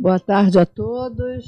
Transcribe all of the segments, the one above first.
Boa tarde a todos.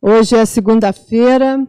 Hoje é segunda-feira,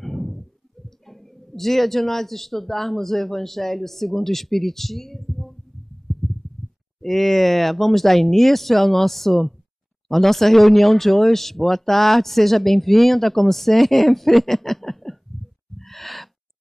dia de nós estudarmos o Evangelho segundo o Espiritismo. Vamos dar início ao nosso, à nossa reunião de hoje. Boa tarde, seja bem-vinda, como sempre.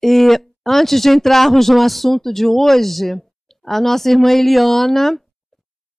E antes de entrarmos no assunto de hoje, a nossa irmã Eliana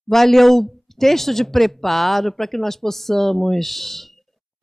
vai ler o texto de preparo para que nós possamos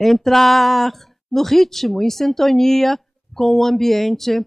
entrar no ritmo, em sintonia com o ambiente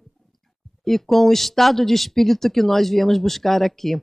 e com o estado de espírito que nós viemos buscar aqui.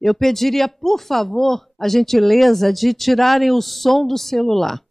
Eu pediria, por favor, a gentileza de tirarem o som do celular,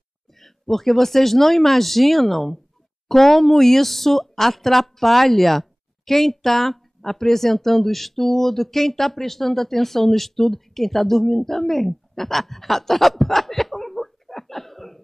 porque vocês não imaginam como isso atrapalha quem está apresentando o estudo, quem está prestando atenção no estudo, quem está dormindo também. Atrapalha um bocado.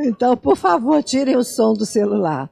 Então, por favor, tirem o som do celular.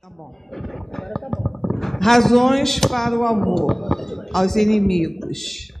Tá bom. Agora tá bom. Razões para o amor aos inimigos.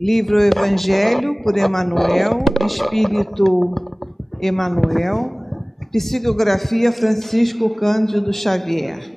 Livro Evangelho por Emanuel, Espírito Emanuel, Psicografia Francisco Cândido Xavier.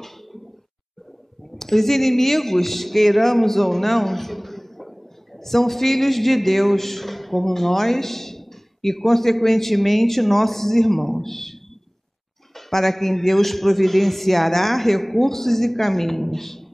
Os inimigos, queiramos ou não, são filhos de Deus, como nós e, consequentemente, nossos irmãos, para quem Deus providenciará recursos e caminhos,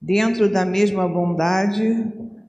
dentro da mesma bondade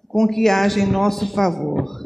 com que age em nosso favor.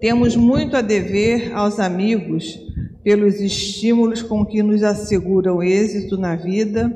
Temos muito a dever aos amigos pelos estímulos com que nos asseguram êxito na vida,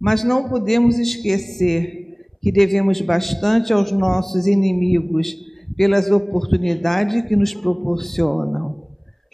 mas não podemos esquecer que devemos bastante aos nossos inimigos pelas oportunidades que nos proporcionam,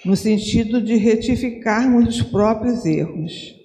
no sentido de retificarmos os próprios erros.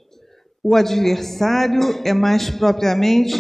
O adversário é mais propriamente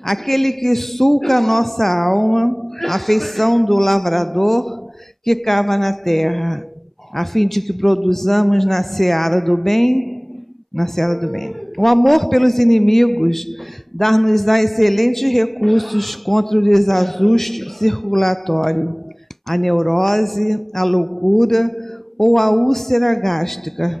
aquele que sulca a nossa alma, a feição do lavrador que cava na terra, a fim de que produzamos na seara do bem, na seara do bem. O amor pelos inimigos dar-nos-á excelentes recursos contra o desajuste circulatório, a neurose, a loucura ou a úlcera gástrica,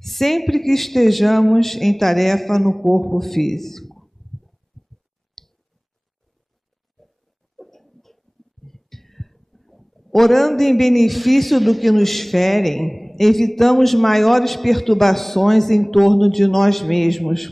sempre que estejamos em tarefa no corpo físico. Orando em benefício do que nos ferem, evitamos maiores perturbações em torno de nós mesmos.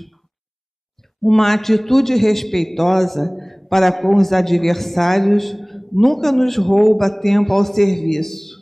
Uma atitude respeitosa para com os adversários nunca nos rouba tempo ao serviço.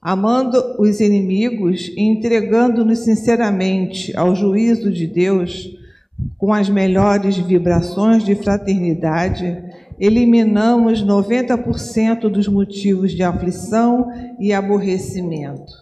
Amando os inimigos e entregando-nos sinceramente ao juízo de Deus, com as melhores vibrações de fraternidade, eliminamos 90% dos motivos de aflição e aborrecimento.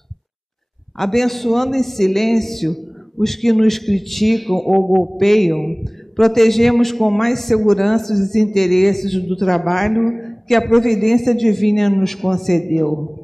Abençoando em silêncio os que nos criticam ou golpeiam, protegemos com mais segurança os interesses do trabalho que a providência divina nos concedeu.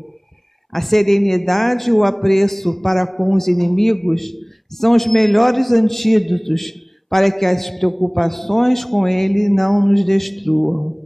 A serenidade e o apreço para com os inimigos são os melhores antídotos para que as preocupações com ele não nos destruam.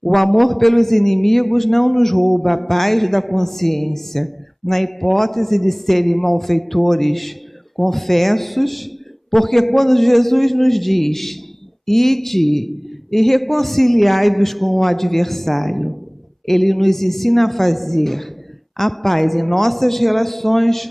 O amor pelos inimigos não nos rouba a paz da consciência, na hipótese de serem malfeitores confessos, porque quando Jesus nos diz: Ide e reconciliai-vos com o adversário, ele nos ensina a fazer a paz em nossas relações,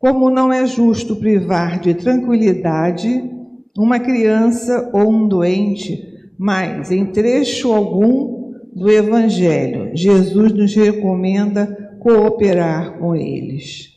como não é justo privar de tranquilidade uma criança ou um doente, mas em trecho algum do Evangelho, Jesus nos recomenda cooperar com eles.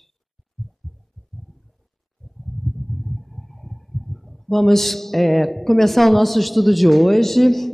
Vamos é, começar o nosso estudo de hoje.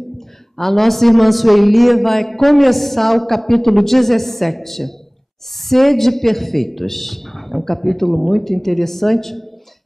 A nossa irmã Sueli vai começar o capítulo 17, Sede Perfeitos. É um capítulo muito interessante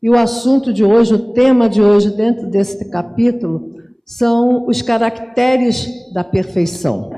e o assunto de hoje, o tema de hoje, dentro desse capítulo, são os caracteres da perfeição.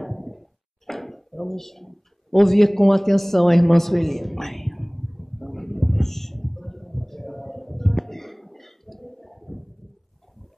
Vamos ouvir com atenção a irmã Sueli.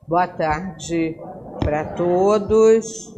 Boa tarde para todos.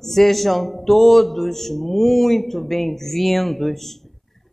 Sejam todos muito bem-vindos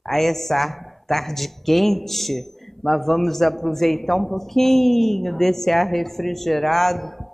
a essa tarde quente, mas vamos aproveitar um pouquinho desse ar refrigerado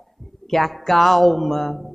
que acalma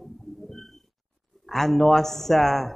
a nossa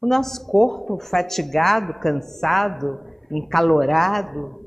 o nosso corpo fatigado, cansado, encalorado,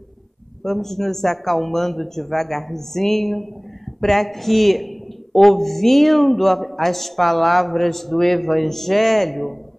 Vamos nos acalmando devagarzinho, para que, ouvindo as palavras do Evangelho,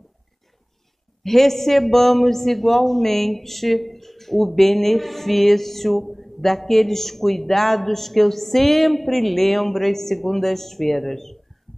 recebamos igualmente o benefício daqueles cuidados que eu sempre lembro às segundas-feiras.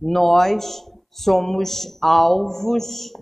Nós somos alvos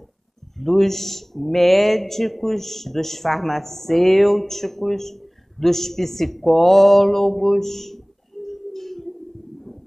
dos médicos, dos farmacêuticos, dos psicólogos,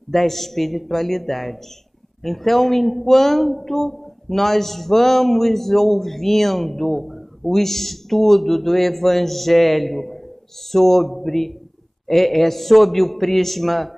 da espiritualidade. Então, enquanto nós vamos ouvindo o estudo do Evangelho sobre, é, é, sob o prisma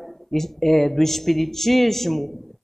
é, do Espiritismo,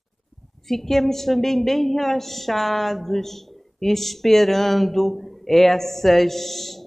fiquemos também bem relaxados, esperando essas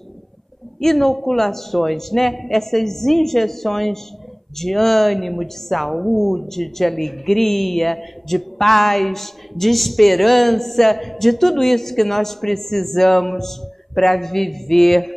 inoculações, né? Essas injeções de ânimo, de saúde, de alegria, de paz, de esperança, de tudo isso que nós precisamos para viver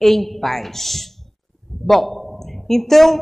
em paz. Bom, então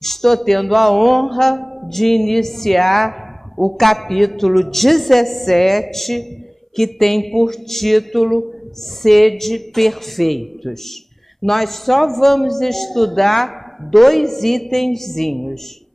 estou tendo a honra de iniciar o capítulo 17, que tem por título sede perfeitos. Nós só vamos estudar dois itenzinhos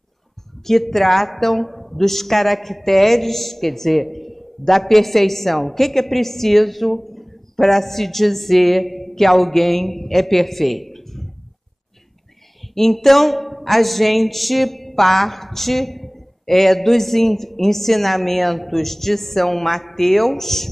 que tratam dos caracteres, quer dizer, da perfeição. O que é preciso para se dizer que alguém é perfeito? Então, a gente parte é, dos ensinamentos de São Mateus,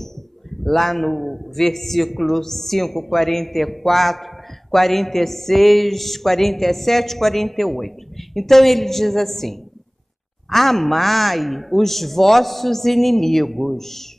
lá no versículo 5, 44, 46, 47, 48. Então ele diz assim: Amai os vossos inimigos,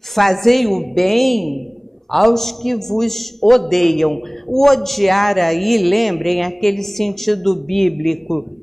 fazei o bem aos que vos odeiam. O odiar aí, lembrem aquele sentido bíblico,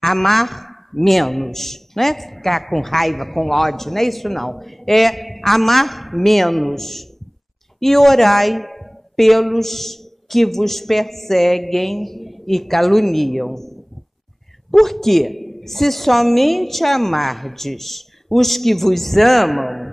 amar menos. Não é ficar com raiva, com ódio, não é isso não. É amar menos. E orai pelos que vos perseguem e caluniam. Por quê? Se somente amardes os que vos amam,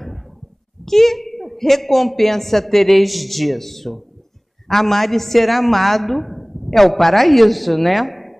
que recompensa tereis disso? Amar e ser amado é o paraíso, né?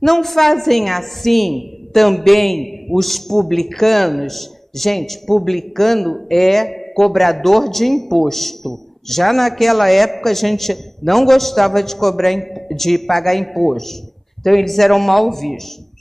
Não fazem assim também os publicanos? Gente, publicano é cobrador de imposto. Já naquela época a gente não gostava de cobrar de pagar imposto. Então eles eram mal vistos.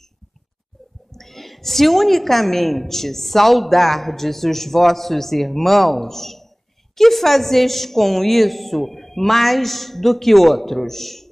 Se unicamente saudardes os vossos irmãos, que fazeis com isso mais do que outros?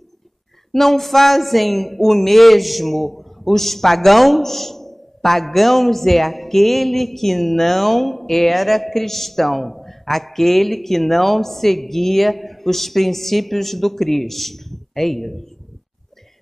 Não fazem o mesmo os pagãos? Pagãos é aquele que não era cristão, aquele que não seguia os princípios do Cristo. É isso.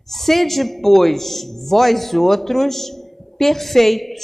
Sede, pois, vós outros perfeitos,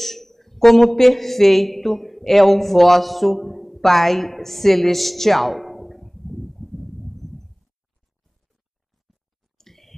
como perfeito é o vosso Pai Celestial.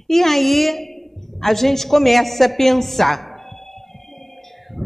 E aí a gente começa a pensar.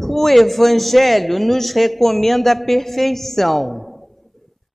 O Evangelho nos recomenda a perfeição.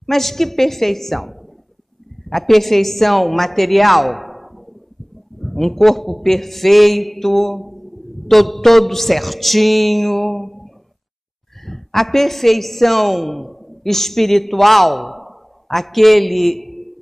Mas que perfeição? A perfeição material? Um corpo perfeito, todo, todo certinho. A perfeição espiritual, aquele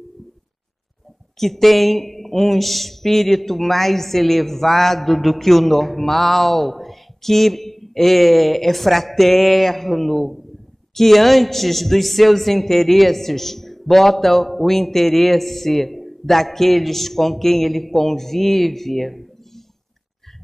que tem um espírito mais elevado do que o normal, que é, é fraterno, que antes dos seus interesses bota o interesse daqueles com quem ele convive.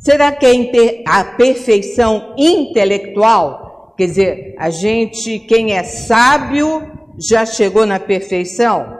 Será que é a perfeição intelectual? Quer dizer, a gente, quem é sábio, já chegou na perfeição?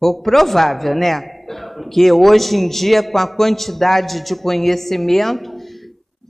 Pouco provável, né? Que hoje em dia, com a quantidade de conhecimento,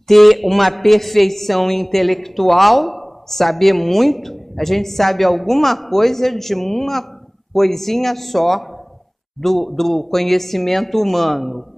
ter uma perfeição intelectual, saber muito, a gente sabe alguma coisa de uma coisinha só do, do conhecimento humano.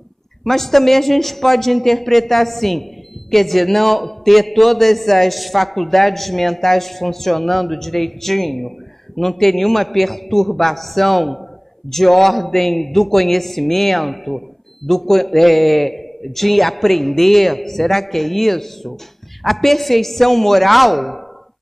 Mas também a gente pode interpretar assim, quer dizer, não ter todas as faculdades mentais funcionando direitinho, não ter nenhuma perturbação de ordem do conhecimento, do, é, de aprender, será que é isso? A perfeição moral,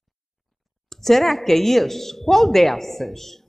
será que é isso? Qual dessas?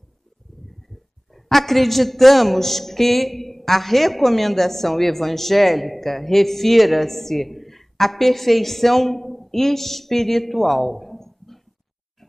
Acreditamos que a recomendação evangélica refira-se à perfeição espiritual,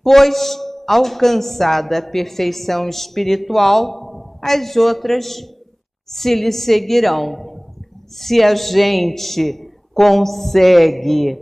pois, alcançada a perfeição espiritual, as outras se lhe seguirão. Se a gente consegue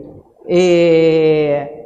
é,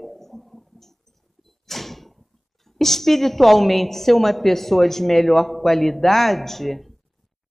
espiritualmente ser uma pessoa de melhor qualidade,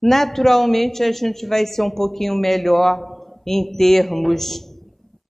naturalmente a gente vai ser um pouquinho melhor em termos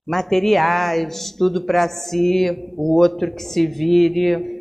materiais, tudo para si, o outro que se vire.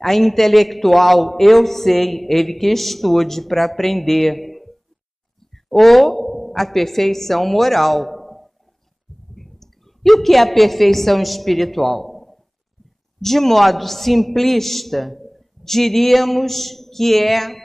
A intelectual, eu sei, ele que estude para aprender. Ou a perfeição moral. E o que é a perfeição espiritual? De modo simplista, diríamos que é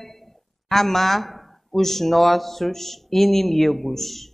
amar os nossos inimigos.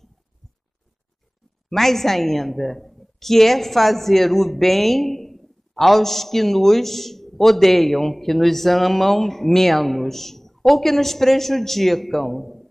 Mais ainda, que é fazer o bem aos que nos odeiam, que nos amam menos ou que nos prejudicam.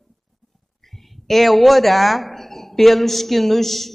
É orar pelos que nos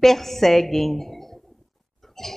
perseguem.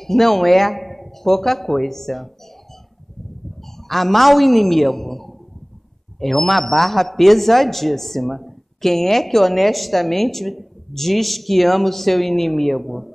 Não é pouca coisa. Amar o inimigo é uma barra pesadíssima. Quem é que honestamente diz que ama o seu inimigo?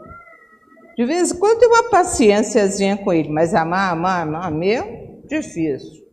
De vez em quando tem uma paciênciazinha com ele, mas amar, amar, amar mesmo, difícil.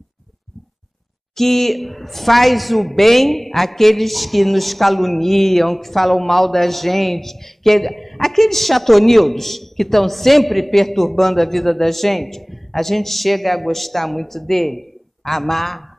Que faz o bem àqueles que nos caluniam, que falam mal da gente, que, aqueles chatonildos que estão sempre perturbando a vida da gente, a gente chega a gostar muito dele, amar.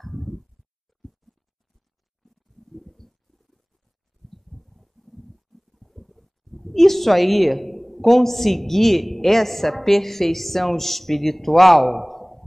Isso aí conseguir essa perfeição espiritual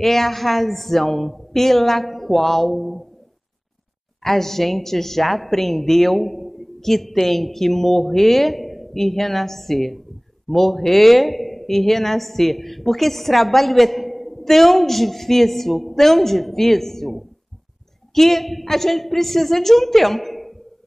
é a razão pela qual a gente já aprendeu que tem que morrer e renascer. Morrer e renascer. Porque esse trabalho é tão difícil, tão difícil, que a gente precisa de um tempo.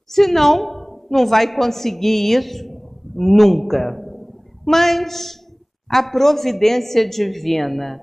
Senão, não vai conseguir isso nunca. Mas a providência divina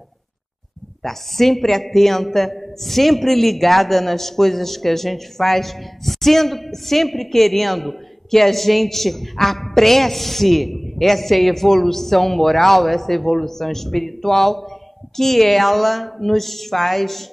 está sempre atenta, sempre ligada nas coisas que a gente faz, sendo sempre querendo que a gente apresse essa evolução moral, essa evolução espiritual, que ela nos faz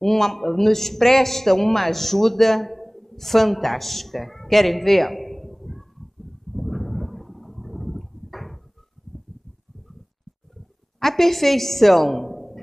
uma, nos presta uma ajuda fantástica. Querem ver? A perfeição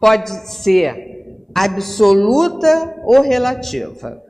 pode ser absoluta ou relativa.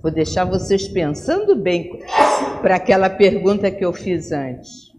Vou deixar vocês pensando bem para aquela pergunta que eu fiz antes.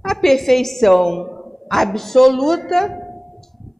A perfeição absoluta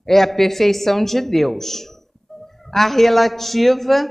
é a perfeição de Deus. A relativa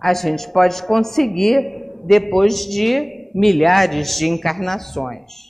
a gente pode conseguir depois de milhares de encarnações.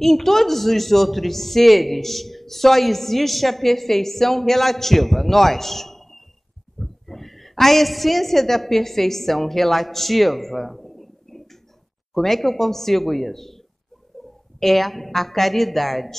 Em todos os outros seres, só existe a perfeição relativa, nós. A essência da perfeição relativa, como é que eu consigo isso? É a caridade,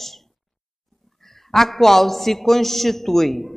a qual se constitui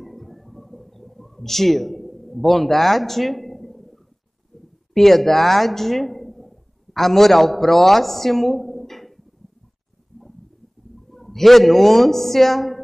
de bondade, piedade, amor ao próximo, renúncia,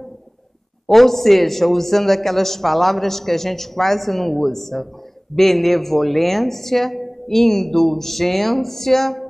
ou seja, usando aquelas palavras que a gente quase não usa, benevolência, indulgência,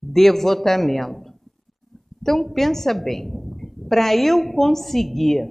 devotamento. Então pensa bem, para eu conseguir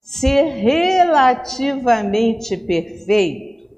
ser relativamente perfeito,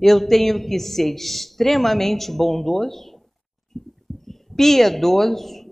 eu tenho que ser extremamente bondoso, piedoso,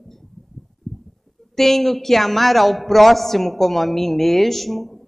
tenho que amar ao próximo como a mim mesmo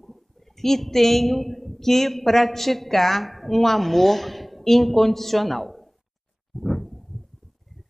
e tenho que praticar um amor incondicional.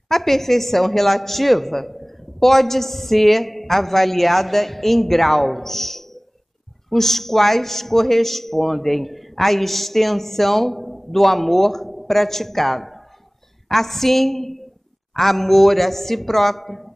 A perfeição relativa pode ser avaliada em graus, os quais correspondem à extensão do amor praticado. Assim, amor a si próprio,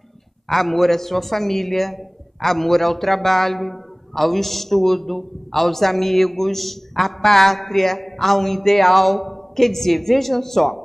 amor à sua família, amor ao trabalho, ao estudo, aos amigos, à pátria, a um ideal. Quer dizer, vejam só,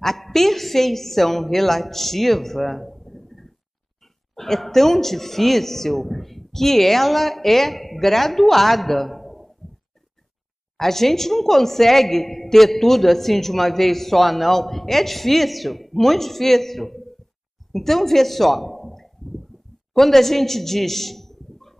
a perfeição relativa é tão difícil que ela é graduada. A gente não consegue ter tudo assim de uma vez só, não. É difícil, muito difícil. Então, vê só, quando a gente diz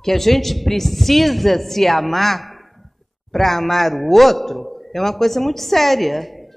que a gente precisa se amar para amar o outro, é uma coisa muito séria.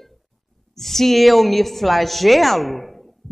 Se eu me flagelo,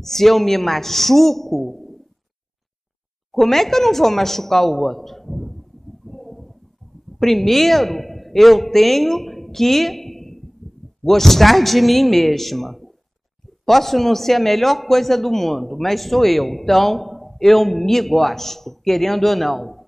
se eu me machuco, como é que eu não vou machucar o outro? Primeiro, eu tenho que gostar de mim mesma. Posso não ser a melhor coisa do mundo, mas sou eu. Então, eu me gosto, querendo ou não.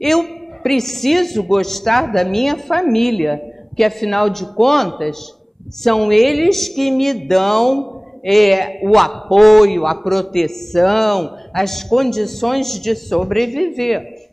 Eu preciso gostar da minha família, que afinal de contas, são eles que me dão é, o apoio, a proteção, as condições de sobreviver.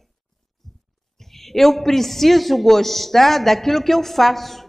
Eu preciso gostar daquilo que eu faço.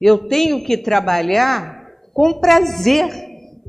Eu tenho que trabalhar com prazer,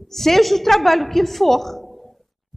seja o trabalho que for.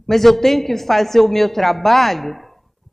Mas eu tenho que fazer o meu trabalho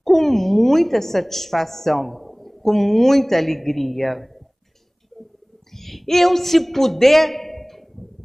com muita satisfação, com muita alegria. Eu, se puder,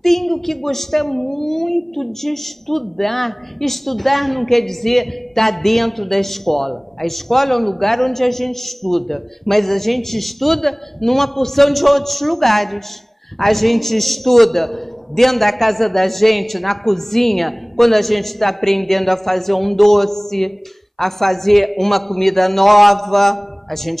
tenho que gostar muito de estudar. Estudar não quer dizer estar dentro da escola. A escola é um lugar onde a gente estuda, mas a gente estuda numa porção de outros lugares. A gente estuda dentro da casa da gente, na cozinha, quando a gente está aprendendo a fazer um doce, a fazer uma comida nova. A gente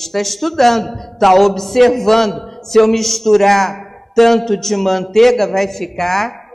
está estudando, está observando. Se eu misturar tanto de manteiga, vai ficar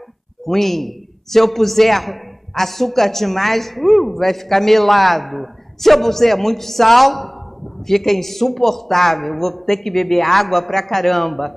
ruim. Se eu puser açúcar demais, uh, vai ficar melado. Se eu puser muito sal, fica insuportável. Vou ter que beber água para caramba.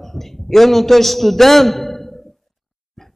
Eu não estou estudando.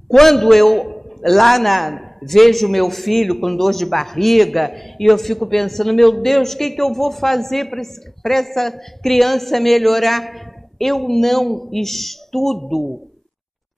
Quando eu lá na, vejo meu filho com dor de barriga e eu fico pensando, meu Deus, o que, que eu vou fazer para essa criança melhorar? Eu não estudo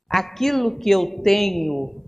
aquilo que eu tenho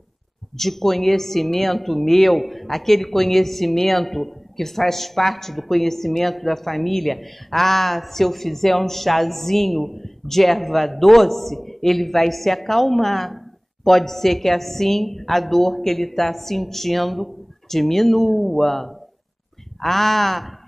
de conhecimento meu, aquele conhecimento que faz parte do conhecimento da família. Ah, se eu fizer um chazinho de erva doce, ele vai se acalmar. Pode ser que assim a dor que ele está sentindo diminua. Ah,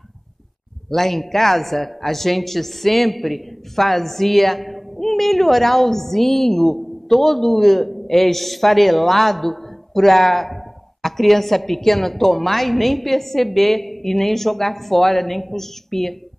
lá em casa a gente sempre fazia um melhoralzinho todo é, esfarelado para criança pequena tomar e nem perceber, e nem jogar fora, nem cuspir.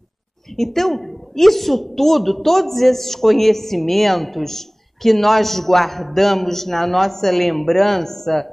Então, isso tudo, todos esses conhecimentos, que nós guardamos na nossa lembrança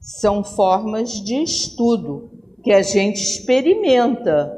são formas de estudo que a gente experimenta.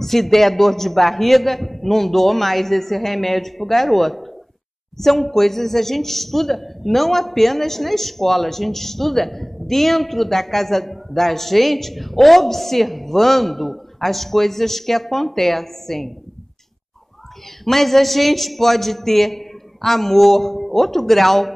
Se der dor de barriga, não dou mais esse remédio para o garoto. São coisas a gente estuda não apenas na escola, a gente estuda dentro da casa da gente, observando as coisas que acontecem. Mas a gente pode ter amor, outro grau,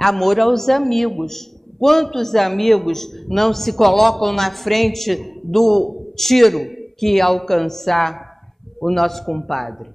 amor aos amigos. Quantos amigos não se colocam na frente do tiro que alcançar o nosso compadre?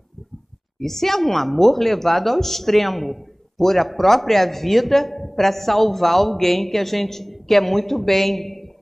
Isso é um amor levado ao extremo, por a própria vida para salvar alguém que a gente quer muito bem.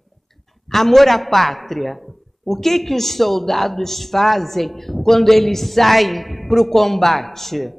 Amor à pátria. O que que os soldados fazem quando eles saem para o combate?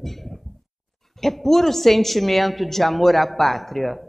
É puro sentimento de amor à pátria.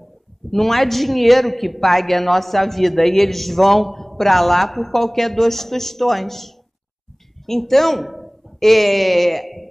Não há dinheiro que pague a nossa vida e eles vão para lá por qualquer dois tostões. Então, é,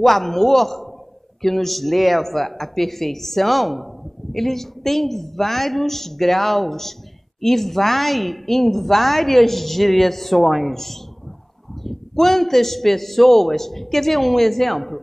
o amor que nos leva à perfeição, ele tem vários graus e vai em várias direções. Quantas pessoas. Quer ver um exemplo?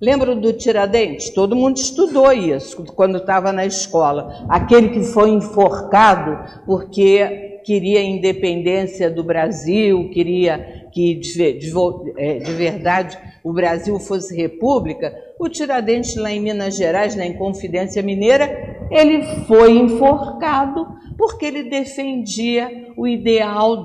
Lembra do Tiradentes? Todo mundo estudou isso quando estava na escola. Aquele que foi enforcado porque queria a independência do Brasil, queria que de, de, é, de verdade o Brasil fosse república. O Tiradentes, lá em Minas Gerais, na Inconfidência Mineira, ele foi enforcado porque ele defendia o ideal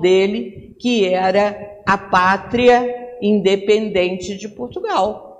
dele, que era a pátria independente de Portugal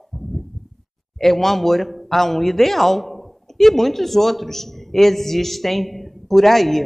é um amor a um ideal. E muitos outros existem por aí.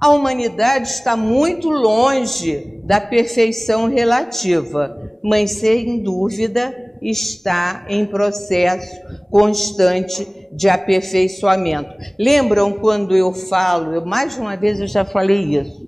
A humanidade está muito longe da perfeição relativa, mas sem dúvida está em processo constante de aperfeiçoamento. Lembram quando eu falo, eu, mais uma vez eu já falei isso.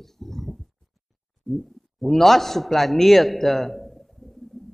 O nosso planeta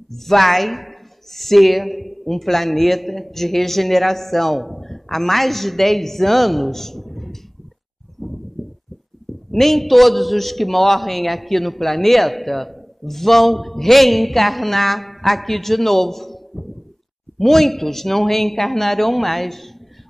vai ser um planeta de regeneração. Há mais de 10 anos, nem todos os que morrem aqui no planeta vão reencarnar aqui de novo. Muitos não reencarnarão mais.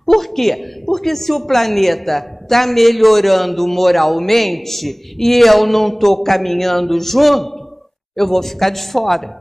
Por quê? Porque se o planeta está melhorando moralmente e eu não estou caminhando junto, eu vou ficar de fora.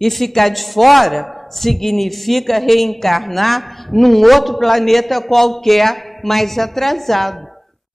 E ficar de fora significa reencarnar num outro planeta qualquer mais atrasado.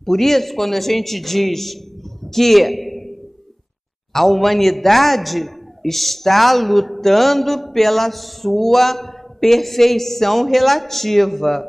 Por isso, quando a gente diz que a humanidade está lutando pela sua perfeição relativa,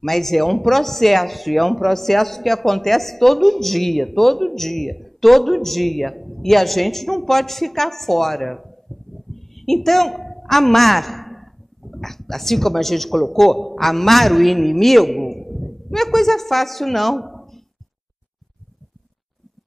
mas é um processo, e é um processo que acontece todo dia, todo dia, todo dia, e a gente não pode ficar fora. Então, amar, assim como a gente colocou, amar o inimigo, não é coisa fácil, não.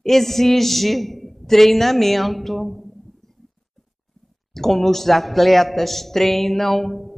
Exige treinamento, como os atletas treinam.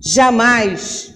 Jamais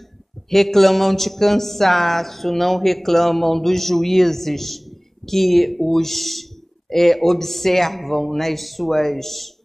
reclamam de cansaço, não reclamam dos juízes que os é, observam nas suas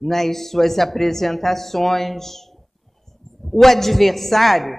nas suas apresentações. O adversário,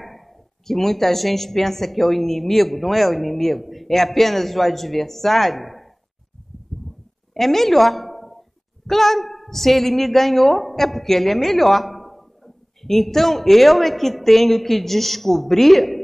que muita gente pensa que é o inimigo, não é o inimigo, é apenas o adversário, é melhor. Claro, se ele me ganhou, é porque ele é melhor. Então eu é que tenho que descobrir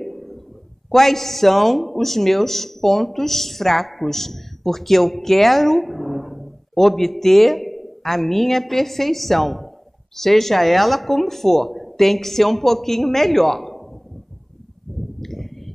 quais são os meus pontos fracos, porque eu quero obter a minha perfeição, seja ela como for, tem que ser um pouquinho melhor.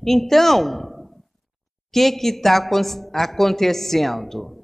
Então, o que está acontecendo?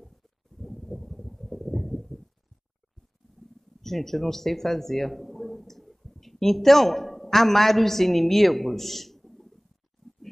Gente, eu não sei fazer. Então, amar os inimigos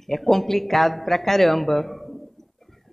é complicado pra caramba,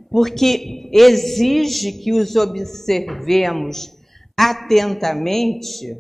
porque exige que os observemos atentamente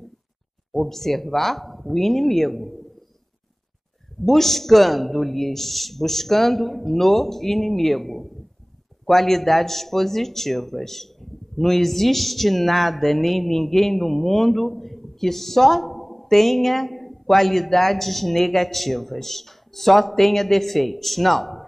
observar o inimigo, buscando-lhes, buscando no inimigo qualidades positivas. Não existe nada nem ninguém no mundo que só tenha qualidades negativas, só tenha defeitos. Não.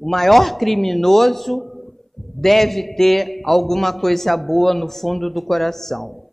O maior criminoso deve ter alguma coisa boa no fundo do coração.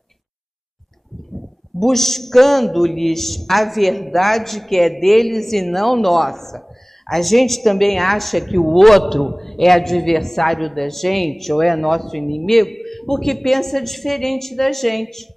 Buscando-lhes a verdade que é deles e não nossa. A gente também acha que o outro é adversário da gente ou é nosso inimigo porque pensa diferente da gente.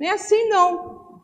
Não é assim, não.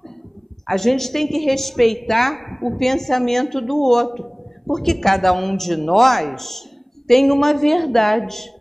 A gente tem que respeitar o pensamento do outro, porque cada um de nós tem uma verdade.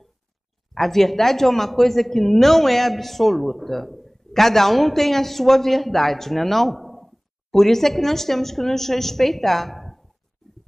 A verdade é uma coisa que não é absoluta. Cada um tem a sua verdade, não é não? Por isso é que nós temos que nos respeitar.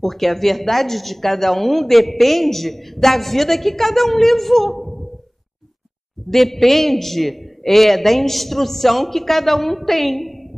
Porque a verdade de cada um depende da vida que cada um levou. Depende é, da instrução que cada um tem.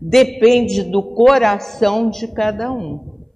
Depende do coração de cada um.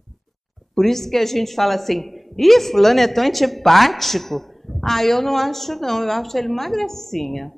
Por isso que a gente fala assim, Ih, fulano é tão antipático. Ah, eu não acho não, eu acho ele uma gracinha.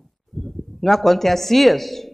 Não acontece isso?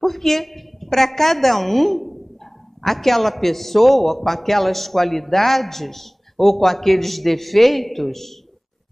Porque para cada um, aquela pessoa com aquelas qualidades ou com aqueles defeitos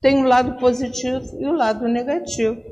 tem um lado positivo e o um lado negativo.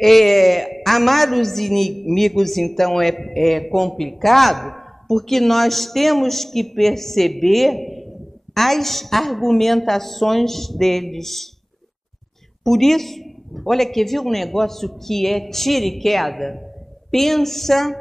É, amar os inimigos, então, é, é complicado, porque nós temos que perceber as argumentações deles. Por isso, olha aqui, viu um negócio que é tira e queda? Pensa,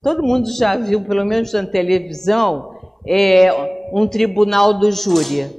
todo mundo já viu, pelo menos na televisão, é, um tribunal do júri,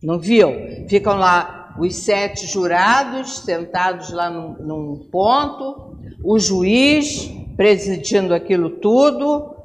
não viu? Ficam lá os sete jurados sentados lá num, num ponto, o juiz presidindo aquilo tudo,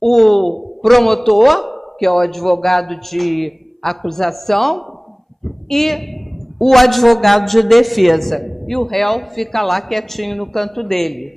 o promotor, que é o advogado de acusação, e o advogado de defesa. E o réu fica lá quietinho no canto dele.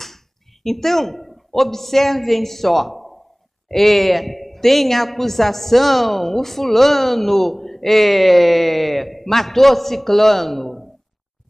Então, observem só: é, tem a acusação, o fulano é, matou ciclano.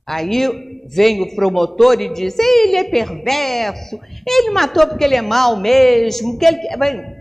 Aí vem o promotor e diz: ele é perverso, ele matou porque ele é mau mesmo. Que ele...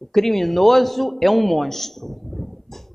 O criminoso é um monstro.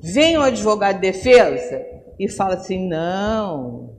Vem o advogado de defesa e fala assim: não,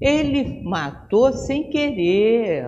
ele matou sem querer.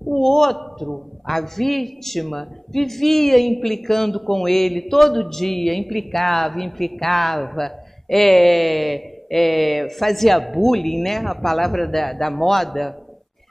O outro, a vítima, vivia implicando com ele todo dia, implicava, implicava. É, é, fazia bullying, né? A palavra da, da moda,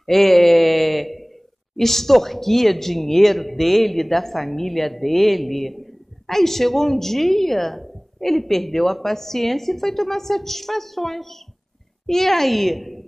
é, extorquia dinheiro dele, da família dele. Aí chegou um dia, ele perdeu a paciência e foi tomar satisfações. E aí,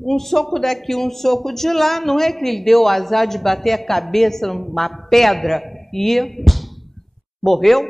um soco daqui, um soco de lá, não é que ele deu o azar de bater a cabeça numa pedra e morreu?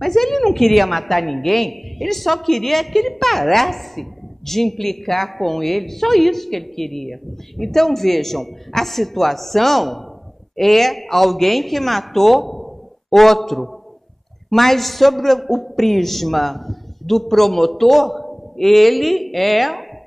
Mas ele não queria matar ninguém, ele só queria que ele parasse de implicar com ele, só isso que ele queria. Então vejam, a situação é alguém que matou outro. Mas sobre o prisma do promotor, ele é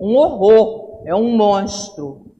um horror, é um monstro.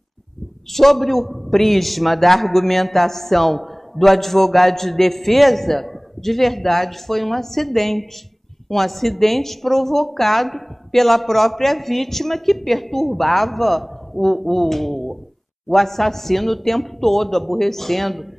Sobre o prisma da argumentação do advogado de defesa, de verdade foi um acidente. Um acidente provocado pela própria vítima que perturbava o, o, o assassino o tempo todo, aborrecendo.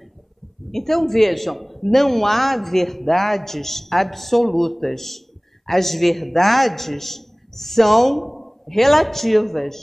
Então vejam, não há verdades absolutas. As verdades são relativas.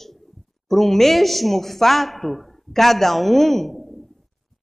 Para um mesmo fato, cada um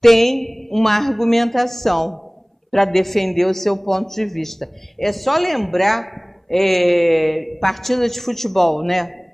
tem uma argumentação para defender o seu ponto de vista. É só lembrar é, partida de futebol, né?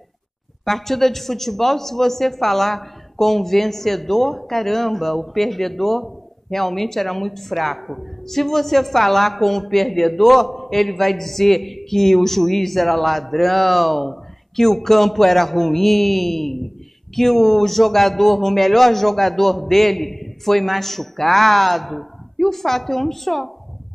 Partida de futebol, se você falar com o vencedor, caramba, o perdedor realmente era muito fraco. Se você falar com o perdedor, ele vai dizer que o juiz era ladrão, que o campo era ruim, que o jogador, o melhor jogador dele foi machucado. E o fato é um só.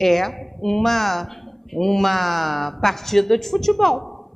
É uma, uma partida de futebol.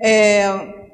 É,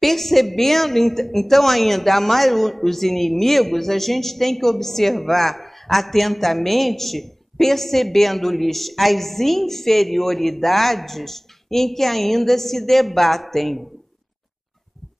percebendo, então, ainda amar os inimigos, a gente tem que observar atentamente, percebendo-lhes as inferioridades em que ainda se debatem,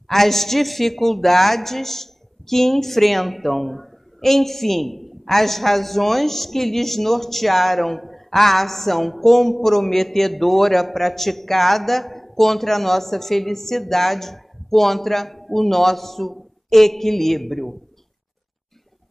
as dificuldades que enfrentam, enfim, as razões que lhes nortearam a ação comprometedora praticada contra a nossa felicidade, contra o nosso equilíbrio.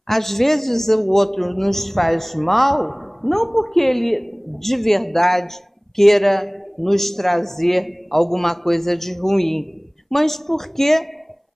Às vezes o outro nos faz mal, não porque ele de verdade queira nos trazer alguma coisa de ruim, mas porque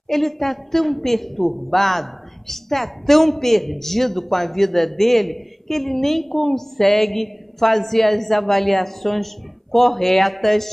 ele está tão perturbado, está tão perdido com a vida dele, que ele nem consegue fazer as avaliações corretas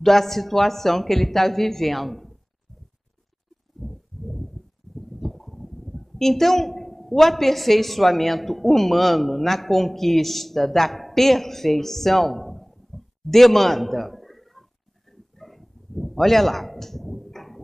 da situação que ele está vivendo. Então, o aperfeiçoamento humano na conquista da perfeição demanda, olha lá,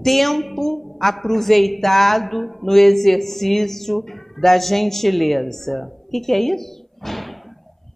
tempo aproveitado no exercício da gentileza. O que, que é isso?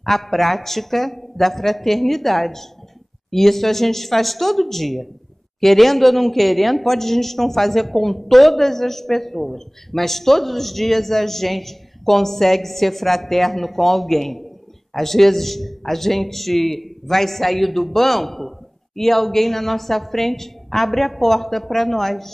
A prática da fraternidade. E isso a gente faz todo dia. Querendo ou não querendo, pode a gente não fazer com todas as pessoas, mas todos os dias a gente consegue ser fraterno com alguém. Às vezes a gente vai sair do banco e alguém na nossa frente abre a porta para nós.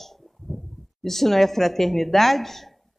Isso não é fraternidade?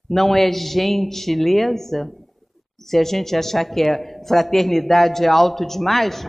Não é gentileza? Se a gente achar que é fraternidade é alto demais,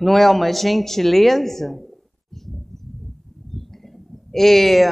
não é uma gentileza? É,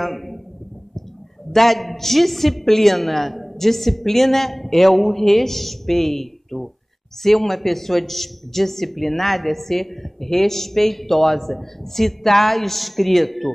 da disciplina. Disciplina é o respeito. Ser uma pessoa disciplinada é ser respeitosa. Se está escrito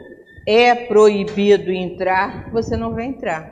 é proibido entrar, você não vai entrar.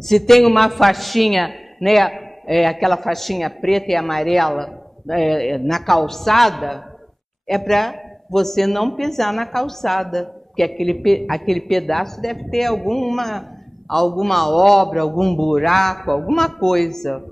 Se tem uma faixinha, né, é, aquela faixinha preta e amarela é, na calçada, é para você não pisar na calçada, porque aquele, aquele pedaço deve ter alguma, alguma obra, algum buraco, alguma coisa.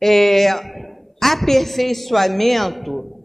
É, aperfeiçoamento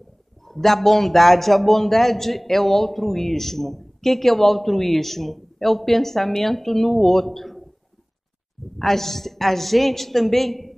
da bondade. A bondade é o altruísmo. O que, é o altruísmo? É o pensamento no outro. A, a gente também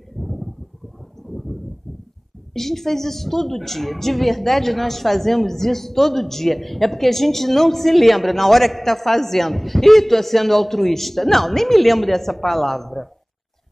a gente faz isso todo dia. De verdade, nós fazemos isso todo dia. É porque a gente não se lembra na hora que está fazendo. Ih, estou sendo altruísta. Não, nem me lembro dessa palavra.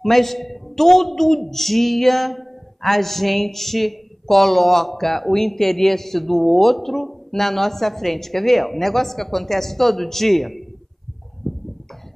Mas todo dia a gente coloca o interesse do outro na nossa frente. Quer ver? Um negócio que acontece todo dia.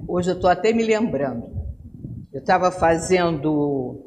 Hoje eu estou até me lembrando. Eu estava fazendo.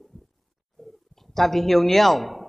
Estava em reunião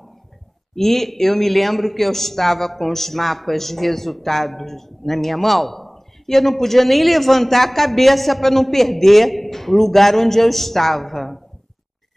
e eu me lembro que eu estava com os mapas de resultados na minha mão e eu não podia nem levantar a cabeça para não perder o lugar onde eu estava.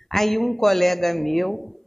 Aí um colega meu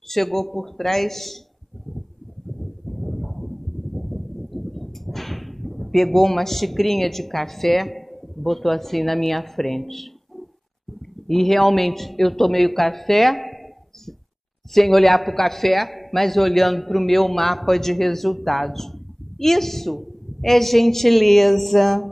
chegou por trás, pegou uma xicrinha de café, botou assim na minha frente. E realmente eu tomei o café, sem olhar para o café, mas olhando para o meu mapa de resultados. Isso é gentileza,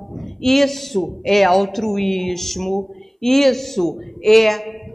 isso é altruísmo, isso é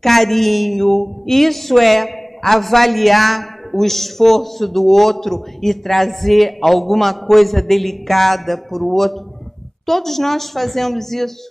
carinho, isso é avaliar o esforço do outro e trazer alguma coisa delicada para o outro. Todos nós fazemos isso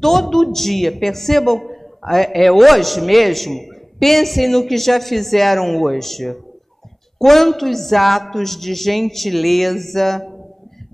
todo dia. Percebam, é, é hoje mesmo, Pensem no que já fizeram hoje. Quantos atos de gentileza,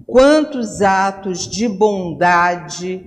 quantos atos de bondade,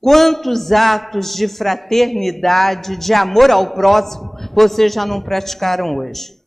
quantos atos de fraternidade, de amor ao próximo, vocês já não praticaram hoje?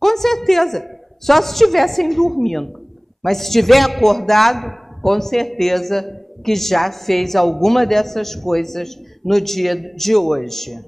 Com certeza, só se estivessem dormindo. Mas se estiver acordado, com certeza que já fez alguma dessas coisas no dia de hoje.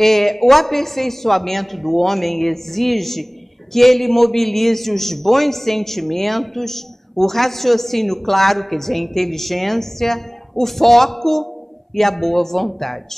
É, o aperfeiçoamento do homem exige que ele mobilize os bons sentimentos, o raciocínio claro, quer dizer, a inteligência, o foco e a boa vontade.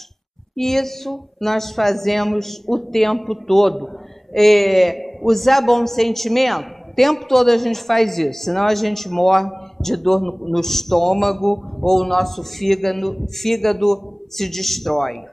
Isso nós fazemos o tempo todo. É, usar bom sentimento, o tempo todo a gente faz isso, senão a gente morre de dor no, no estômago ou o nosso fígado, fígado se destrói.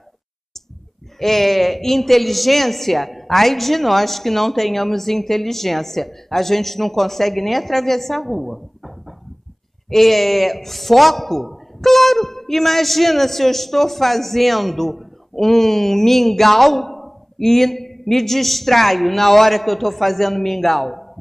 É, inteligência, ai de nós que não tenhamos inteligência, a gente não consegue nem atravessar a rua. É, foco, claro, imagina se eu estou fazendo um mingau e me distraio na hora que eu estou fazendo mingau.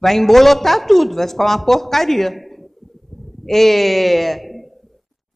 Vai embolotar tudo, vai ficar uma porcaria. É,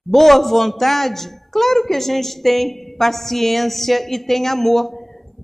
boa vontade, claro que a gente tem paciência e tem amor.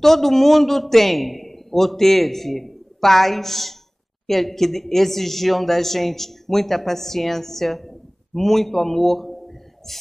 Todo mundo tem ou teve pais que, que exigiam da gente muita paciência, muito amor,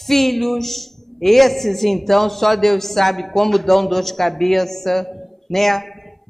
filhos, esses então só Deus sabe como dão dor de cabeça, né?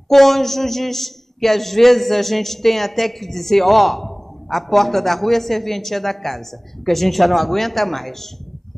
Cônjuges que às vezes a gente tem até que dizer, ó, a porta da rua é a serventia da casa, porque a gente já não aguenta mais.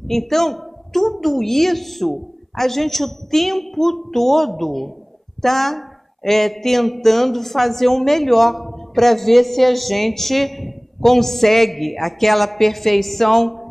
Então, tudo isso, a gente o tempo todo está é, tentando fazer o melhor para ver se a gente consegue aquela perfeição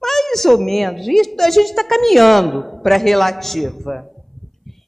mais ou menos. Isso, a gente está caminhando para a relativa.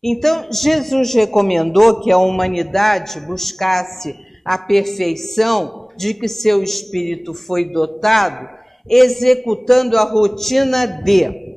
Então, Jesus recomendou que a humanidade buscasse a perfeição de que seu espírito foi dotado, executando a rotina de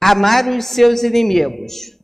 amar os seus inimigos,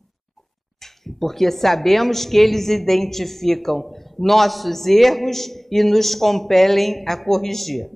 porque sabemos que eles identificam nossos erros e nos compelem a corrigir.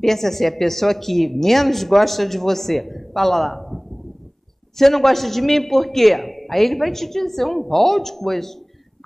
Pensa assim, a pessoa que menos gosta de você, fala lá, você não gosta de mim por quê? Aí ele vai te dizer um rol de coisas.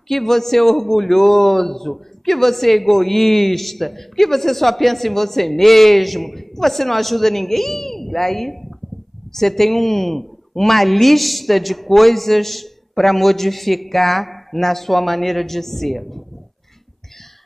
Que você é orgulhoso, que você é egoísta, que você só pensa em você mesmo, que você não ajuda ninguém. Aí você tem um, uma lista de coisas para modificar na sua maneira de ser.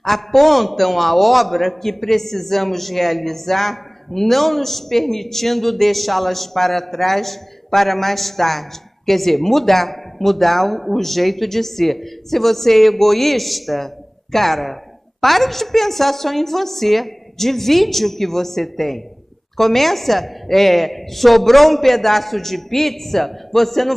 Apontam a obra que precisamos realizar, não nos permitindo deixá-las para trás para mais tarde. Quer dizer, mudar, mudar o, jeito de ser. Se você é egoísta, cara, para de pensar só em você. Divide o que você tem. Começa, é, sobrou um pedaço de pizza, você não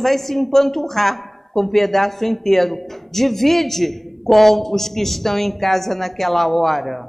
vai se empanturrar com o um pedaço inteiro. Divide com os que estão em casa naquela hora.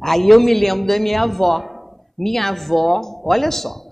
Aí eu me lembro da minha avó. Minha avó, olha só,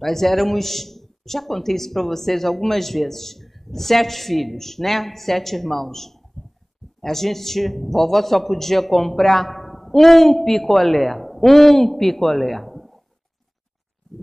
nós éramos, já contei isso para vocês algumas vezes, sete filhos, né? Sete irmãos. A gente, vovó só podia comprar um picolé, um picolé.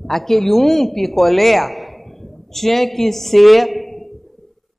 Aquele um picolé tinha que ser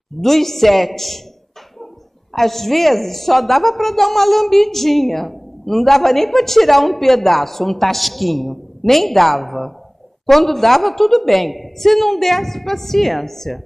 dos sete. Às vezes só dava para dar uma lambidinha, não dava nem para tirar um pedaço, um tasquinho, nem dava. Quando dava, tudo bem. Se não desse, paciência.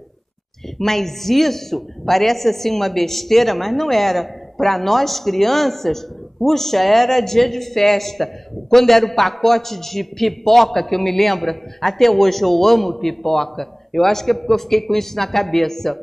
Mas isso parece assim uma besteira, mas não era. Para nós crianças, puxa, era dia de festa. Quando era o pacote de pipoca, que eu me lembro, até hoje eu amo pipoca. Eu acho que é porque eu fiquei com isso na cabeça.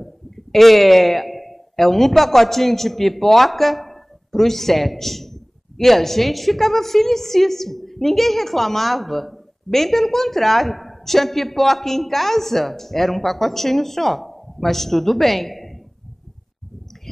É, é um pacotinho de pipoca para os sete. E a gente ficava felicíssimo. Ninguém reclamava. Bem pelo contrário, tinha pipoca em casa, era um pacotinho só, mas tudo bem.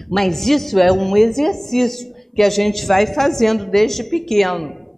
Mas isso é um exercício que a gente vai fazendo desde pequeno.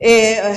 É,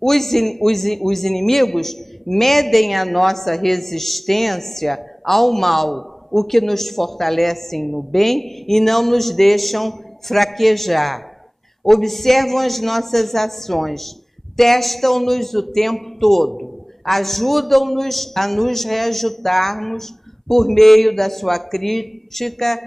os, os, os inimigos medem a nossa resistência ao mal, o que nos fortalecem no bem e não nos deixam fraquejar. Observam as nossas ações testam-nos o tempo todo, ajudam-nos a nos reajudarmos por meio da sua crítica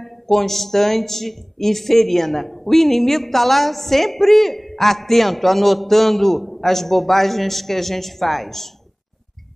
constante e ferina. O inimigo está lá sempre atento, anotando as bobagens que a gente faz.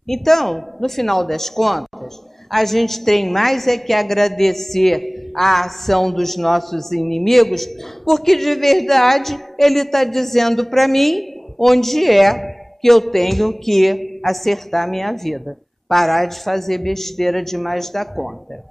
Então, no final das contas, a gente tem mais é que agradecer a ação dos nossos inimigos, porque de verdade ele está dizendo para mim onde é que eu tenho que acertar minha vida, parar de fazer besteira demais da conta.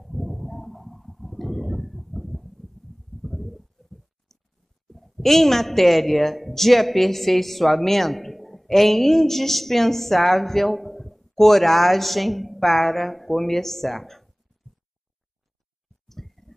Em matéria de aperfeiçoamento, é indispensável coragem para começar.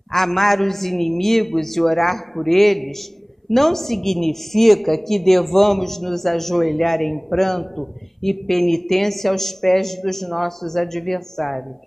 Amar os inimigos e orar por eles não significa que devamos nos ajoelhar em pranto e penitência aos pés dos nossos adversários,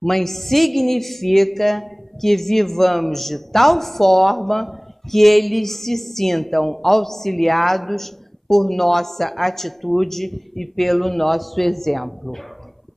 mas significa que vivamos de tal forma que eles se sintam auxiliados por nossa atitude e pelo nosso exemplo.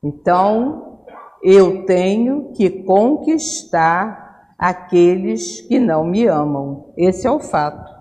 Então, eu tenho que conquistar aqueles que não me amam. Esse é o fato.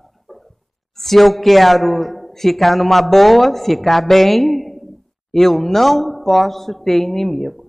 Se eu quero ficar numa boa, ficar bem, eu não posso ter inimigo.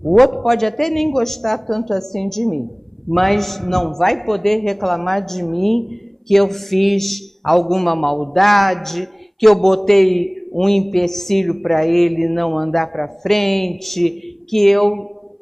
O outro pode até nem gostar tanto assim de mim, mas não vai poder reclamar de mim que eu fiz alguma maldade, que eu botei um empecilho para ele não andar para frente, que eu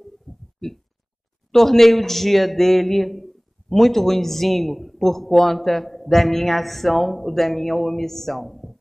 tornei o dia dele muito ruinzinho por conta da minha ação ou da minha omissão.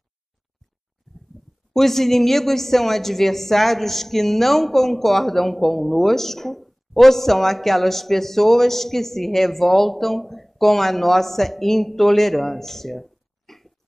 Os inimigos são adversários que não concordam conosco ou são aquelas pessoas que se revoltam com a nossa intolerância.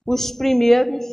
Os primeiros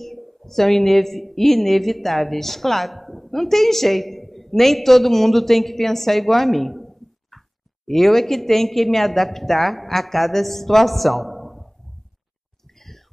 são inev inevitáveis, claro, não tem jeito. Nem todo mundo tem que pensar igual a mim. Eu é que tenho que me adaptar a cada situação.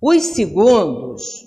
Os segundos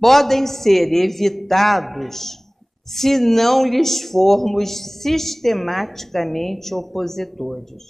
podem ser evitados se não lhes formos sistematicamente opositores,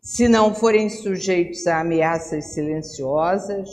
se não forem sujeitos a ameaças silenciosas,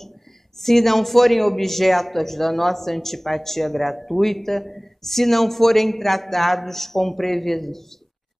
se não forem objetos da nossa antipatia gratuita, se não forem tratados com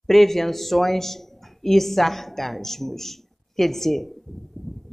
prevenções e sarcasmos. Quer dizer,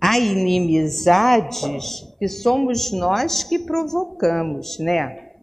há inimizades que somos nós que provocamos, né?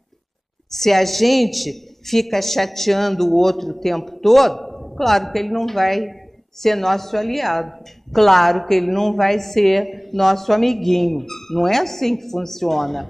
Se a gente fica chateando o outro o tempo todo, claro que ele não vai ser nosso aliado. Claro que ele não vai ser nosso amiguinho. Não é assim que funciona.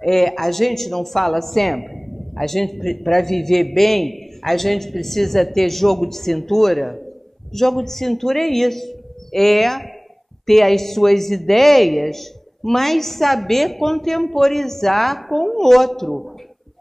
É, a gente não fala sempre. A gente para viver bem, a gente precisa ter jogo de cintura. Jogo de cintura é isso. É ter as suas ideias, mas saber contemporizar com o outro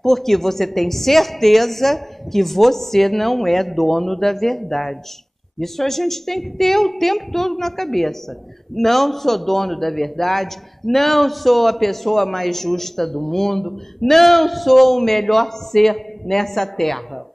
porque você tem certeza que você não é dono da verdade. Isso a gente tem que ter o tempo todo na cabeça. Não sou dono da verdade, não sou a pessoa mais justa do mundo, não sou o melhor ser nessa terra.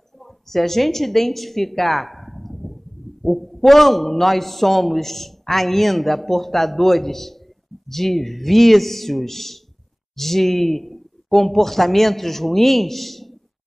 Se a gente identificar o quão nós somos ainda portadores de vícios, de comportamentos ruins,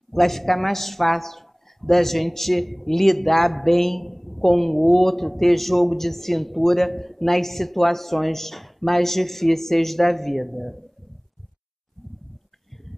vai ficar mais fácil da gente lidar bem com o outro, ter jogo de cintura nas situações mais difíceis da vida.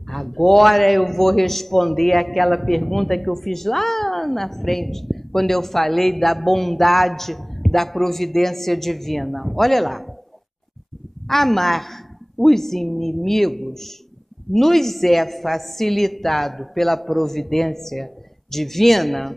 Agora eu vou responder aquela pergunta que eu fiz lá na frente, quando eu falei da bondade da providência divina. Olha lá. Amar os inimigos nos é facilitado pela providência divina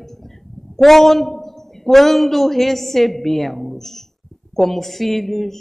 quando recebemos como filhos,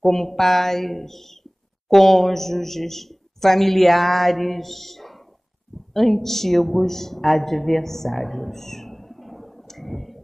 como pais, cônjuges, familiares, antigos adversários.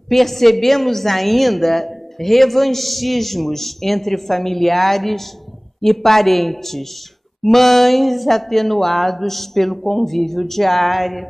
Percebemos ainda revanchismos entre familiares e parentes mães atenuados pelo convívio diário,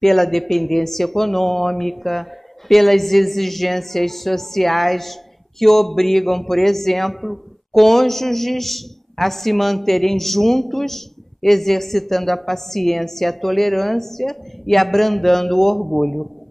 pela dependência econômica, pelas exigências sociais que obrigam, por exemplo, cônjuges a se manterem juntos, exercitando a paciência e a tolerância e abrandando o orgulho.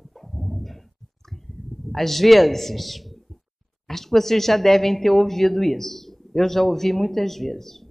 Às vezes, Acho que vocês já devem ter ouvido isso. Eu já ouvi muitas vezes.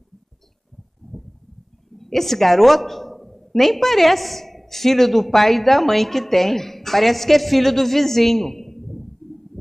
Esse garoto nem parece filho do pai e da mãe que tem. Parece que é filho do vizinho.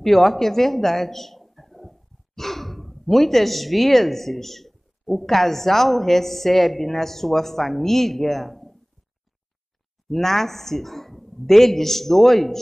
Pior que é verdade. Muitas vezes o casal recebe na sua família, nasce deles dois,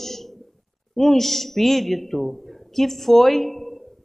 um espírito que foi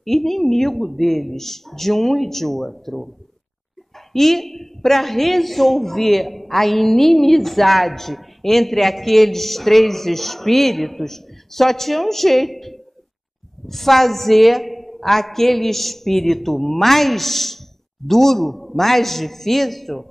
inimigo deles, de um e de outro. E para resolver a inimizade entre aqueles três espíritos, só tinha um jeito: fazer aquele espírito mais duro, mais difícil,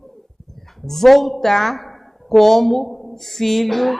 voltar como filho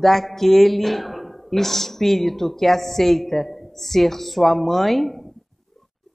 daquele espírito que aceita ser sua mãe,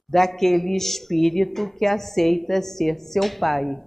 daquele espírito que aceita ser seu pai.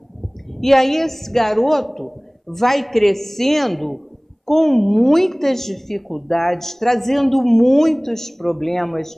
E aí esse garoto vai crescendo com muitas dificuldades, trazendo muitos problemas.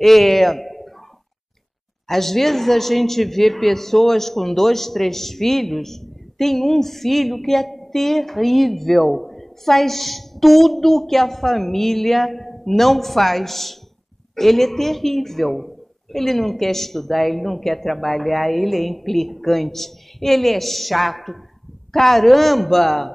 É, às vezes a gente vê pessoas com dois, três filhos, tem um filho que é terrível, faz tudo que a família não faz. Ele é terrível. Ele não quer estudar, ele não quer trabalhar, ele é implicante, ele é chato. Caramba!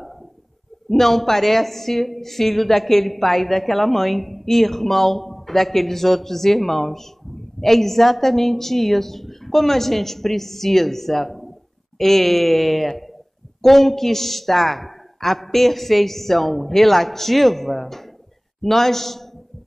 Não parece filho daquele pai e daquela mãe, irmão daqueles outros irmãos. É exatamente isso. Como a gente precisa é, conquistar a perfeição relativa, nós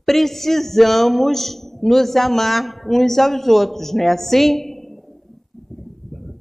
precisamos nos amar uns aos outros, não é assim?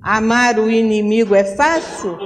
Amar o inimigo é fácil?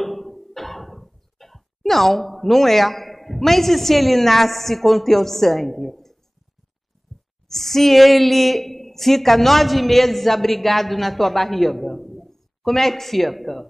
Não, não é. Mas e se ele nasce com teu sangue? Se ele fica nove meses abrigado na tua barriga, como é que fica?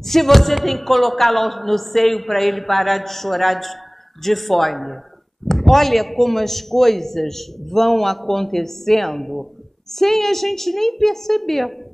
Se você tem que colocá-lo no seio para ele parar de chorar de, de fome, Olha como as coisas vão acontecendo sem a gente nem perceber.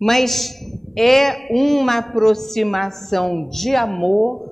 Mas é uma aproximação de amor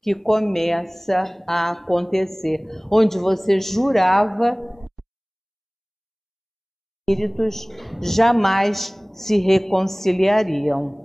que começa a acontecer, onde você jurava espíritos jamais se reconciliariam.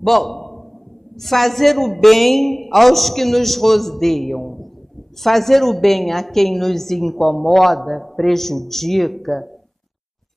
Bom, fazer o bem aos que nos rodeiam, fazer o bem a quem nos incomoda, prejudica,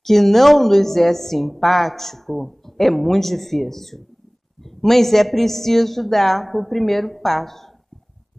que não nos é simpático, é muito difícil. Mas é preciso dar o primeiro passo.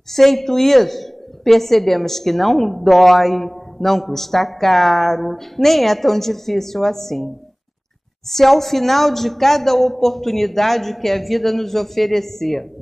Feito isso, percebemos que não dói, não custa caro, nem é tão difícil assim. Se ao final de cada oportunidade que a vida nos oferecer,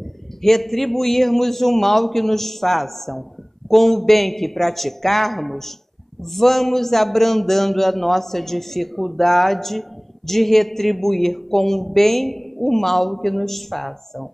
retribuirmos o mal que nos façam com o bem que praticarmos, vamos abrandando a nossa dificuldade de retribuir com o bem o mal que nos façam.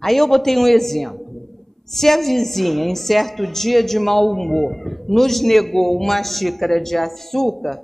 Aí eu botei um exemplo. Se a vizinha, em certo dia de mau humor, nos negou uma xícara de açúcar,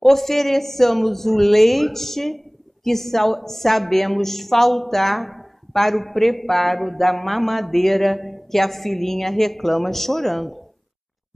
ofereçamos o leite que sabemos faltar para o preparo da mamadeira que a filhinha reclama chorando.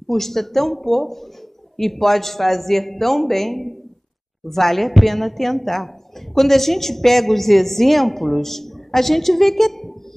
Custa tão pouco e pode fazer tão bem, vale a pena tentar. Quando a gente pega os exemplos, a gente vê que é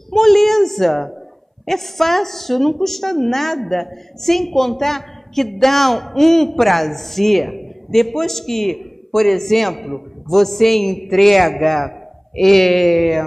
moleza, é fácil, não custa nada, sem contar que dá um prazer. Depois que, por exemplo, você entrega é,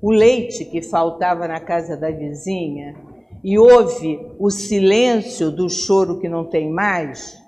o leite que faltava na casa da vizinha e ouve o silêncio do choro que não tem mais,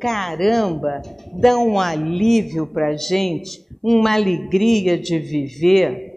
caramba, dá um alívio para gente, uma alegria de viver,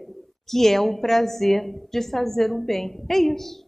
que é o prazer de fazer o bem. É isso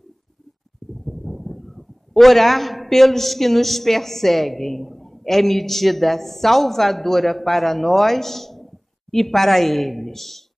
Orar pelos que nos perseguem é medida salvadora para nós e para eles.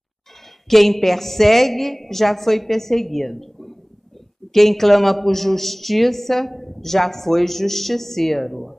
Quem persegue já foi perseguido. Quem clama por justiça já foi justiceiro.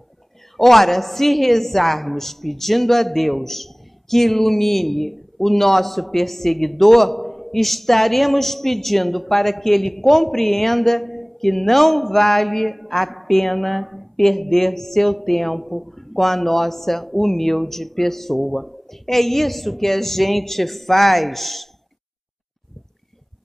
Ora, se rezarmos pedindo a Deus que ilumine o nosso perseguidor, estaremos pedindo para que ele compreenda que não vale a pena perder seu tempo com a nossa humilde pessoa. É isso que a gente faz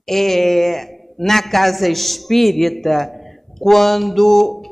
é, na casa espírita quando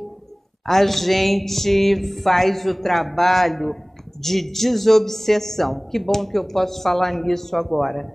a gente faz o trabalho de desobsessão. Que bom que eu posso falar nisso agora.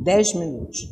Dez minutos.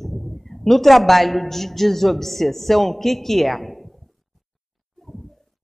No trabalho de desobsessão, o que, que é?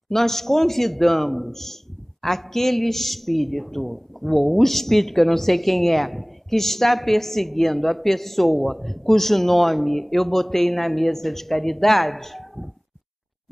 Nós convidamos aquele espírito, ou o espírito, que eu não sei quem é, que está perseguindo a pessoa cujo nome eu botei na mesa de caridade,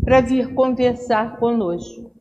para vir conversar conosco.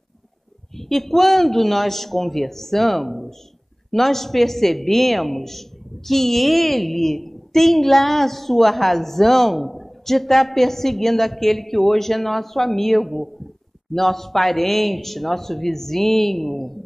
E quando nós conversamos, nós percebemos que ele tem lá a sua razão de estar perseguindo aquele que hoje é nosso amigo, nosso parente, nosso vizinho.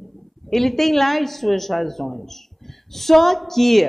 Ele tem lá as suas razões. Só que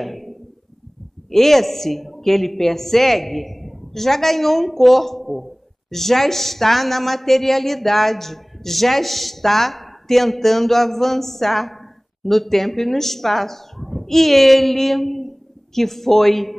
esse que ele persegue já ganhou um corpo, já está na materialidade, já está tentando avançar no tempo e no espaço. E ele, que foi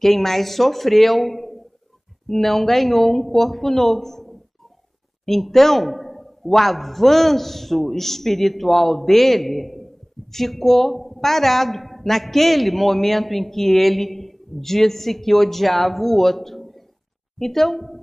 quem mais sofreu, não ganhou um corpo novo. Então, o avanço espiritual dele ficou parado naquele momento em que ele disse que odiava o outro. Então,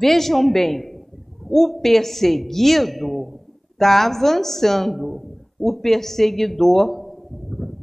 Vejam bem, o perseguido está avançando, o perseguidor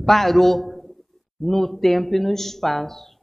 parou no tempo e no espaço.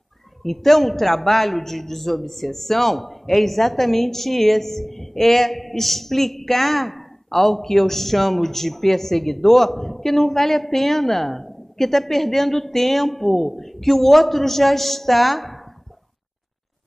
Então, o trabalho de desobsessão é exatamente esse: é explicar ao que eu chamo de perseguidor que não vale a pena, que está perdendo tempo, que o outro já está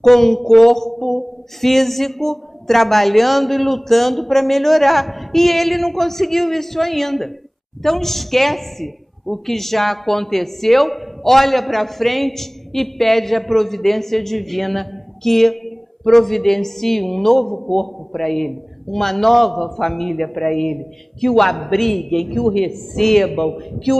com um corpo físico trabalhando e lutando para melhorar. E ele não conseguiu isso ainda. Então esquece o que já aconteceu, olha para frente e pede a providência divina que providencie um novo corpo para ele, uma nova família para ele, que o abriguem, que o recebam, que o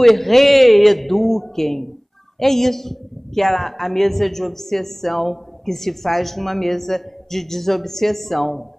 reeduquem. É isso que a, a mesa de obsessão que se faz numa mesa de desobsessão.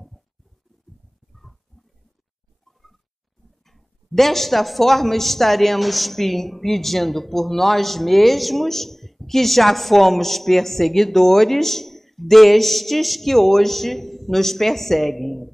Desta forma, estaremos pedindo por nós mesmos, que já fomos perseguidores, destes que hoje nos perseguem.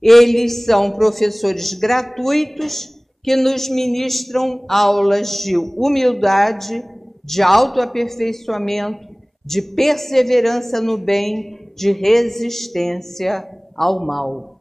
Eles são professores gratuitos que nos ministram aulas de humildade, de autoaperfeiçoamento, de perseverança no bem, de resistência ao mal.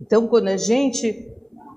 Então, quando a gente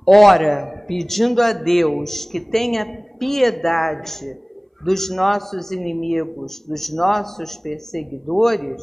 ora pedindo a Deus que tenha piedade dos nossos inimigos, dos nossos perseguidores,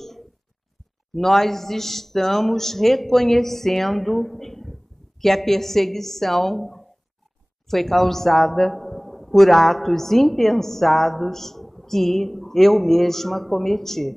nós estamos reconhecendo que a perseguição foi causada por atos impensados que eu mesma cometi.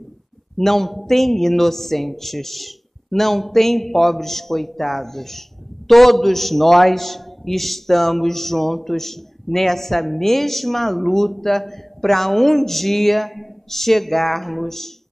Não tem inocentes, não tem pobres coitados. Todos nós estamos juntos nessa mesma luta para um dia chegarmos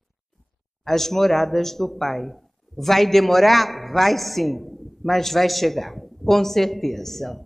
às moradas do Pai. Vai demorar? Vai sim, mas vai chegar, com certeza.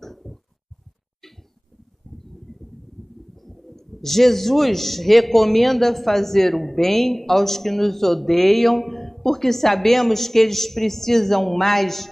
Jesus recomenda fazer o bem aos que nos odeiam, porque sabemos que eles precisam mais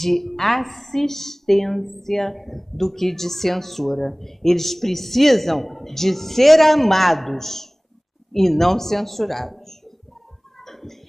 de assistência do que de censura. Eles precisam de ser amados e não censurados.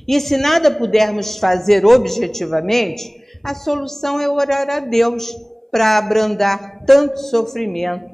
E se nada pudermos fazer objetivamente, a solução é orar a Deus para abrandar tanto sofrimento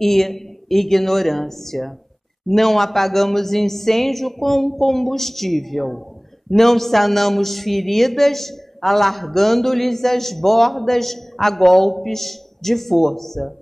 e ignorância. não apagamos incêndio com combustível, não sanamos feridas alargando-lhes as bordas a golpes de força.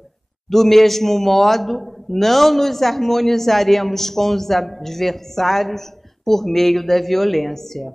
Do mesmo modo, não nos harmonizaremos com os adversários por meio da violência.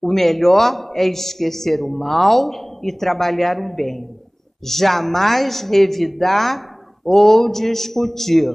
O melhor é esquecer o mal e trabalhar o bem. Jamais revidar ou discutir.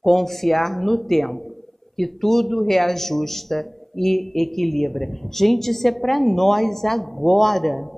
Confiar no tempo, que tudo reajusta e equilibra. Gente, isso é para nós agora.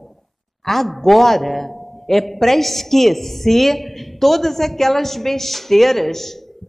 Agora é para esquecer todas aquelas besteiras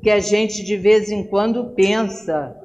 que a gente de vez em quando pensa.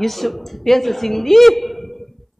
Isso pensa assim, Ih,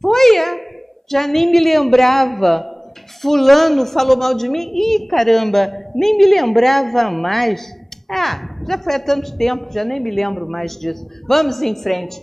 foi, é. já nem me lembrava. Fulano falou mal de mim, ih caramba, nem me lembrava mais. Ah, já foi há tanto tempo, já nem me lembro mais disso. Vamos em frente.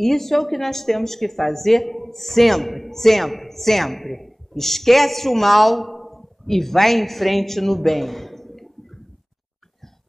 Isso é o que nós temos que fazer sempre, sempre, sempre. Esquece o mal e vai em frente no bem.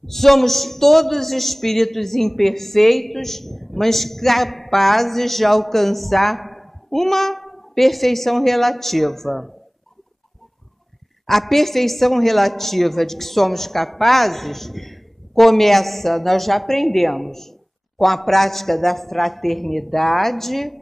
Somos todos espíritos imperfeitos, mas capazes de alcançar uma perfeição relativa. A perfeição relativa de que somos capazes começa, nós já aprendemos, com a prática da fraternidade,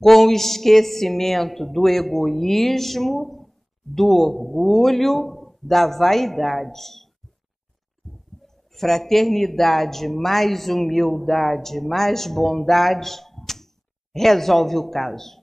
com o esquecimento do egoísmo, do orgulho, da vaidade. Fraternidade mais humildade, mais bondade, resolve o caso.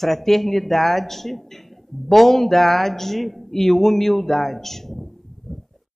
Fraternidade, bondade e humildade.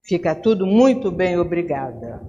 Fica tudo muito bem, obrigada.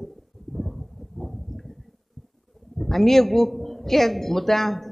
Amigo, quer mudar?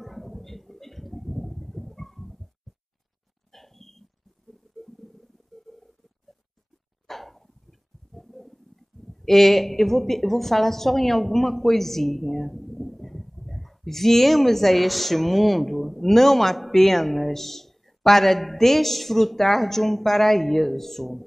É, eu, vou, eu vou falar só em alguma coisinha. Viemos a este mundo não apenas para desfrutar de um paraíso,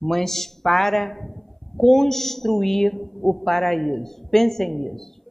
mas para construir o paraíso. Pensem nisso.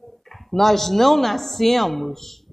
Nós não nascemos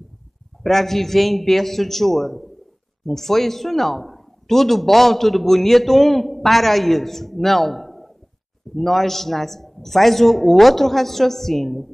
para viver em berço de ouro. Não foi isso, não. Tudo bom, tudo bonito, um paraíso. Não. Nós nas... faz o, o outro raciocínio.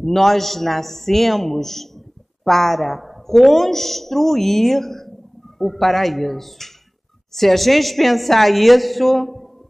Nós nascemos para construir o paraíso. Se a gente pensar isso,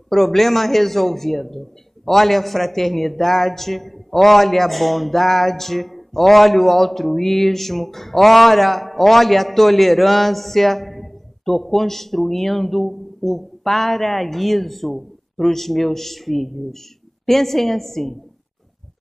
problema resolvido. Olha a fraternidade, olha a bondade, olha o altruísmo, ora, olha a tolerância. Estou construindo o paraíso para os meus filhos. Pensem assim: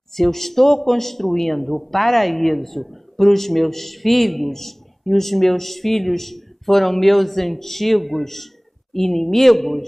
se eu estou construindo o paraíso para os meus filhos e os meus filhos foram meus antigos inimigos,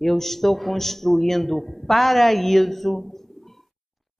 eu estou construindo paraíso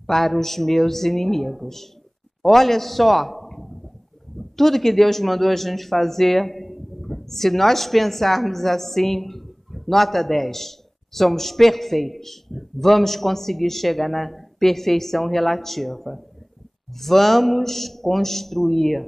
para os meus inimigos. Olha só, tudo que Deus mandou a gente fazer, se nós pensarmos assim, nota 10, somos perfeitos, vamos conseguir chegar na perfeição relativa. Vamos construir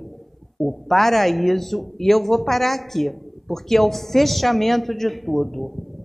o paraíso, e eu vou parar aqui, porque é o fechamento de tudo.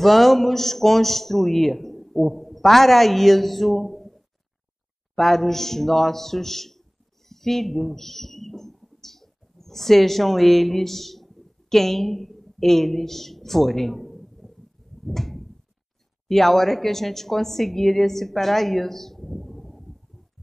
Vamos construir o paraíso para os nossos filhos, sejam eles quem eles forem. E a hora que a gente conseguir esse paraíso,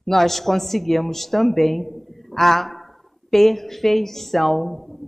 nós conseguimos também a perfeição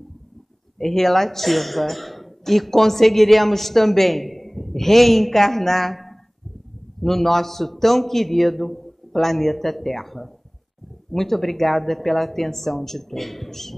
relativa e conseguiremos também reencarnar no nosso tão querido planeta Terra. Muito obrigada pela atenção de todos.